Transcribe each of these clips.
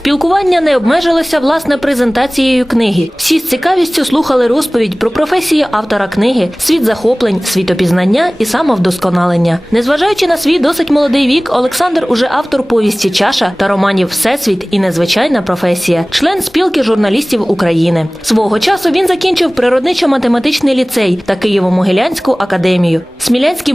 Спілкування не обмежилося власне презентацією книги. Всі з цікавістю слухали розповідь про професію автора книги, світ захоплень, світопізнання і самовдосконалення. Незважаючи на свій досить молодий вік, Олександр уже автор повісті Чаша та романів Всесвіт і незвичайна професія, член спілки журналістів України. Свого часу він закінчив природничо-математичний ліцей та Києво-Могилянську академію. Смілянській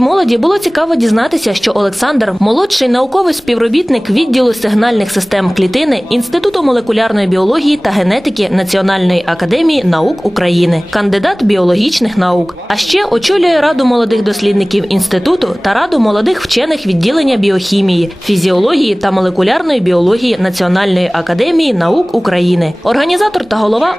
молоді було цікаво дізнатися, що Олександр молодший науковий співробітник відділу сигнальних систем клітини Інституту молекулярної біології та генетики Національної академії наук України, кандидат біологічних наук. А ще очолює раду молодих дослідників інституту та раду молодих вчених відділення біохімії, фізіології та молекулярної біології Національної академії наук України, організатор та голова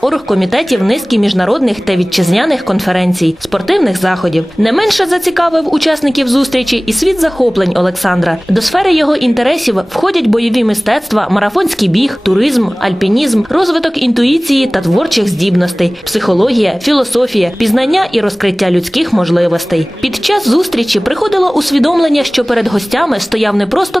оргкомітетів низки міжнародних та вітчизняних конференцій, спортивних заходів. Не менше зацікавив учасників зустрічі і світ захоплень Олександра. До сфери його інтересів входять бойові мистецтва, марафонський біг, туризм, альпінізм, розвиток інтуїції та творчих здібностей, психологія, філософія, пізнання і розкриття людських можливостей. Під час зустрічі приходило усвідомлення, що перед гостями стояв не просто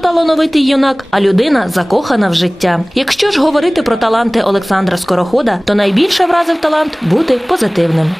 талановитий юнак, а людина закохана в життя. Якщо ж говорити про таланти Олександра Скорохода, то найбільше вразив талант бути позитивним.